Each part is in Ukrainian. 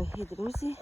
дорогі друзі!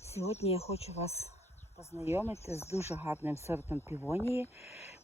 Сьогодні я хочу вас познайомити з дуже гарним сортом півонії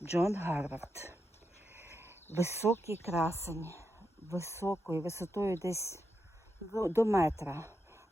Джон Гарвард. Високий красень, високою, висотою десь до, метра,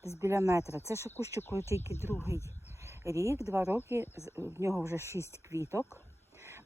десь біля метра. Це ще кущику тільки другий рік, два роки, в нього вже шість квіток.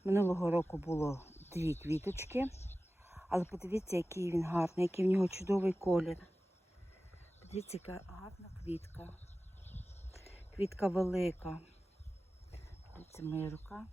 Минулого року було дві квіточки. Але подивіться, який він гарний, який в нього чудовий колір. Подивіться, яка гарна квітка. Квітка велика. Це моя рука.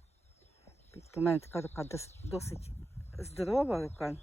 У мене така рука досить здорова рука.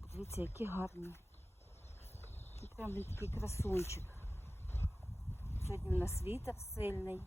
Подивіться, який гарний. І прям такий красунчик. Сьогодні у нас вітер сильний.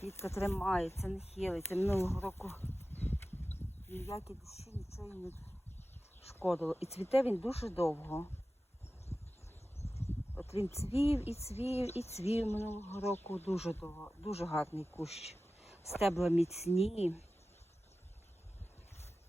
Квітка тримається, не хилиться. Минулого року ніякі душі нічого не шкодило. І цвіте він дуже довго. От він цвів і цвів, і цвів минулого року. Дуже довго, дуже гарний кущ. Стебла міцні.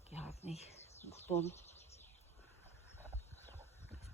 Такий гарний бутон. Ось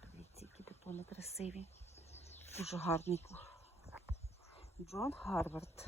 Подивіться, які бутони красиві. Дуже гарний. Джон Гарвард.